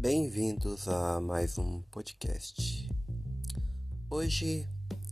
Bem-vindos a mais um podcast. Hoje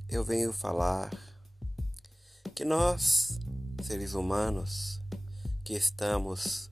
eu venho falar que nós, seres humanos, que estamos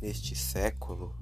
neste século,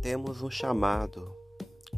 temos um chamado,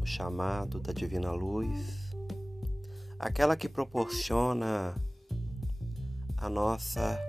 o chamado da divina luz, aquela que proporciona a nossa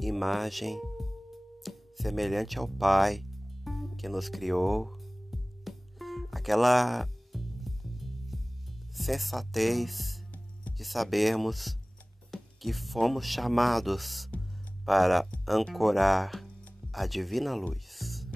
imagem semelhante ao Pai que nos criou, aquela sensatez de sabermos que fomos chamados para ancorar a divina luz.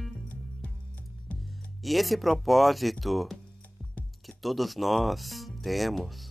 E esse propósito que todos nós temos,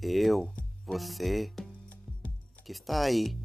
eu, você, que está aí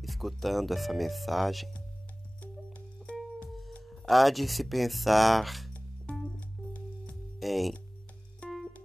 escutando essa mensagem, há de se pensar em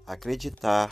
acreditar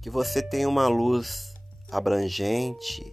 que você tem uma luz abrangente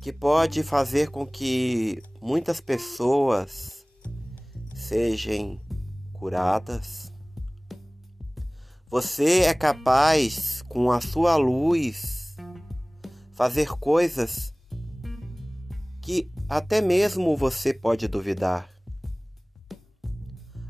que pode fazer com que muitas pessoas sejam curadas. Você é capaz, com a sua luz, fazer coisas que até mesmo você pode duvidar.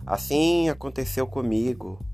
Assim aconteceu comigo.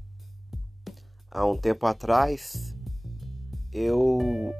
Há um tempo atrás, eu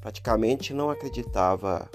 praticamente não acreditava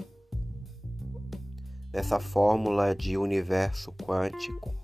nessa fórmula de universo quântico.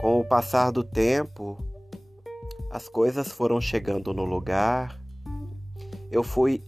Com o passar do tempo, as coisas foram chegando no lugar, eu fui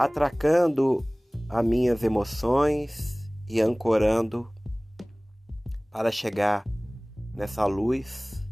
atracando as minhas emoções e ancorando para chegar nessa luz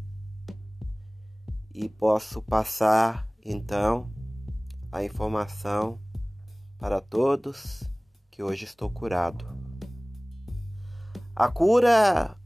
e posso passar então a informação para todos que hoje estou curado. A cura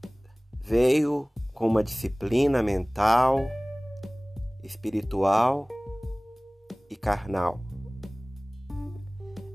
veio com uma disciplina mental, espiritual e carnal.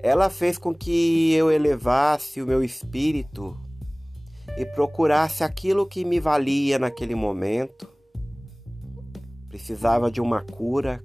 Ela fez com que eu elevasse o meu espírito e procurasse aquilo que me valia naquele momento. Precisava de uma cura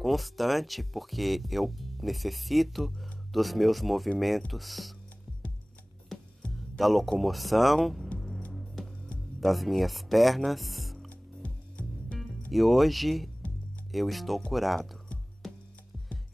constante, porque eu necessito dos meus movimentos, da locomoção, das minhas pernas. E hoje eu estou curado.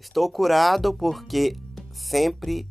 Estou curado porque sempre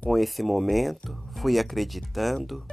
com esse momento fui acreditando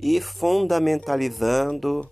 e fundamentalizando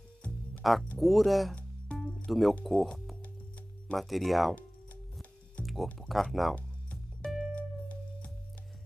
a cura do meu corpo material, corpo carnal.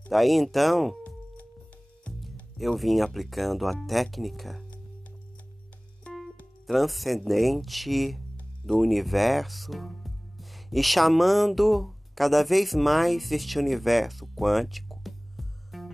Daí então eu vim aplicando a técnica transcendente do universo e chamando cada vez mais este universo quântico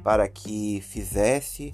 para que fizesse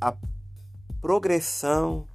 a progressão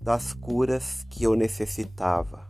das curas que eu necessitava.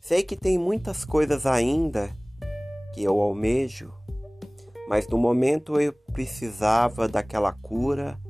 Sei que tem muitas coisas ainda que eu almejo, mas no momento eu precisava daquela cura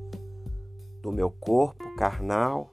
do meu corpo carnal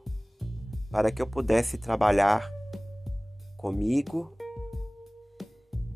para que eu pudesse trabalhar comigo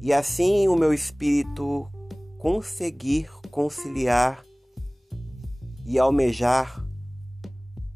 e assim o meu espírito conseguir conciliar e almejar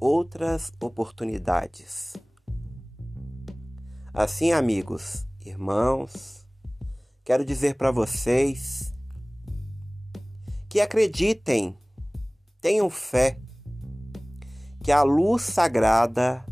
outras oportunidades. Assim, amigos, irmãos, quero dizer para vocês que acreditem, tenham fé que a luz sagrada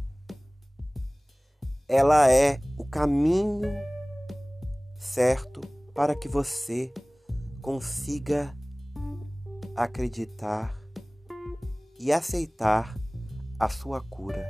ela é o caminho certo para que você consiga acreditar e aceitar a sua cura.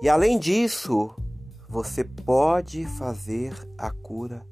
E além disso, você pode fazer a cura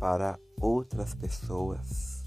para outras pessoas.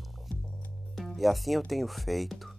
E assim eu tenho feito.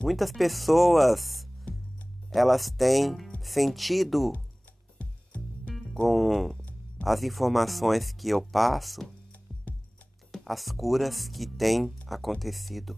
Muitas pessoas elas têm sentido com as informações que eu passo, as curas que têm acontecido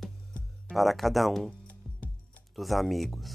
para cada um dos amigos.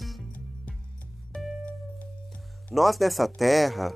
Nós nessa terra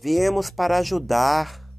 viemos para ajudar,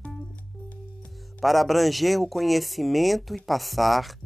para abranger o conhecimento e passar,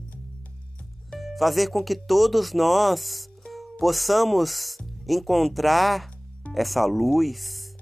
fazer com que todos nós possamos encontrar essa luz,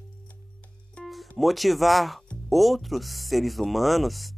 motivar outros seres humanos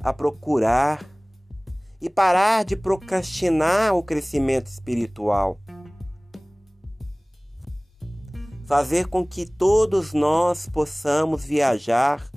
a procurar e parar de procrastinar o crescimento espiritual. Fazer com que todos nós possamos viajar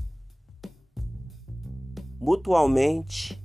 mutualmente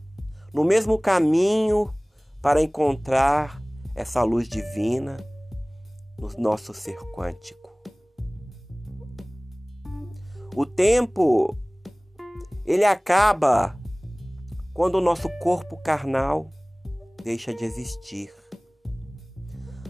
no mesmo caminho para encontrar essa luz divina no nosso ser quântico. O tempo ele acaba quando o nosso corpo carnal deixa de existir.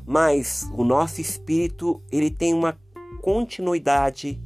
Mas o nosso espírito, ele tem uma continuidade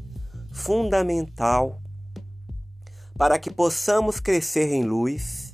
fundamental para que possamos crescer em luz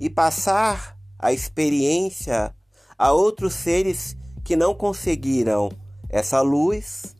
e passar a experiência a outros seres que não conseguiram essa luz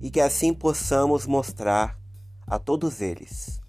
e que assim possamos mostrar a todos eles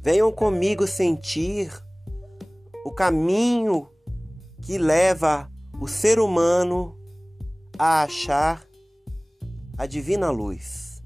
Venham comigo sentir o caminho que leva o ser humano a achar a divina luz.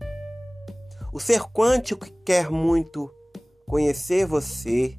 O ser quântico quer muito conhecer você.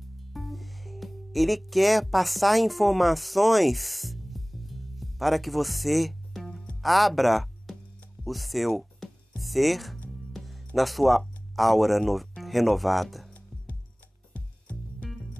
Ele quer passar informações para que você abra o seu ser na sua aura renovada.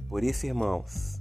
Por isso, irmãos,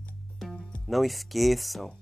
não esqueçam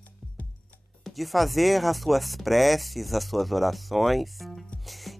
de fazer as suas preces, as suas orações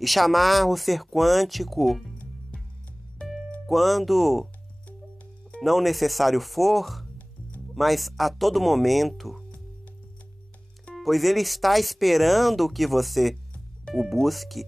e chamar o ser quântico quando não necessário for, mas a todo momento, pois ele está esperando que você o busque.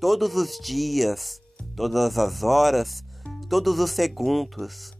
Todos os dias, todas as horas, todos os segundos.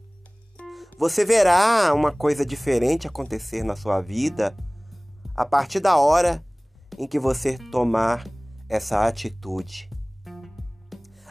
Você verá uma coisa diferente acontecer na sua vida a partir da hora em que você tomar essa atitude.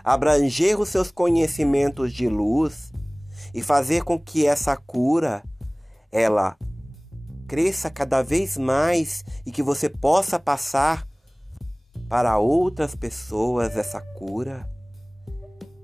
Abranger os seus conhecimentos de luz e fazer com que essa cura ela cresça cada vez mais e que você possa passar para outras pessoas essa cura.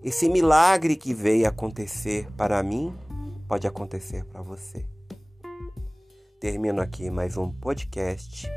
Esse milagre que veio acontecer para mim pode acontecer para você. Termino aqui mais um podcast.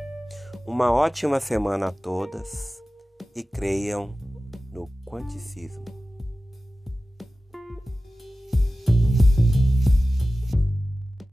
Uma ótima semana a todas e creiam no quanticismo.